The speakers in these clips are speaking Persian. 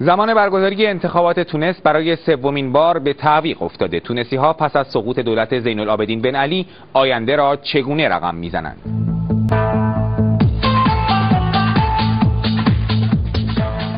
زمان برگزاری انتخابات تونس برای سومین بار به تعویق افتاده. تونسی ها پس از سقوط دولت زین العابدین بن علی آینده را چگونه رقم می‌زنند؟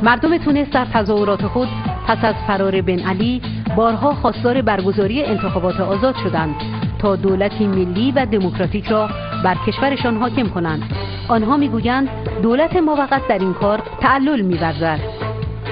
مردم تونس در تظاهرات خود پس از فرار بن علی بارها خواستار برگزاری انتخابات آزاد شدند تا دولتی ملی و دموکراتیک را بر کشورشان حاکم کنند. آنها می‌گویند دولت موقت در این کار تعلل میورزد.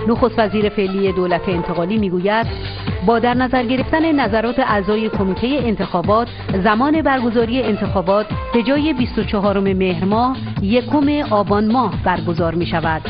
نخست وزیر فعلی دولت انتقالی می‌گوید با در نظر گرفتن نظرات اعضای کمیته انتخابات زمان برگزاری انتخابات به جای 24 مهر ماه یکم آبان ماه برگزار می شود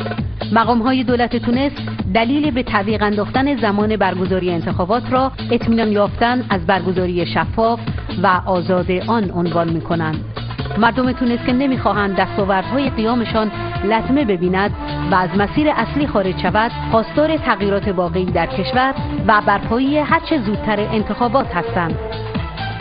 مقام های دولت تونس دلیل به تعویق انداختن زمان برگزاری انتخابات را اطمینان یافتن از برگزاری شفاف و آزاد آن عنوان می کنند مردم تونس که نمی‌خواهند دستاوردهای قیامشان لطمه ببیند و از مسیر اصلی خارج شود خواستار تغییرات واقعی در کشور و برپایی هرچه زودتر انتخابات هستند.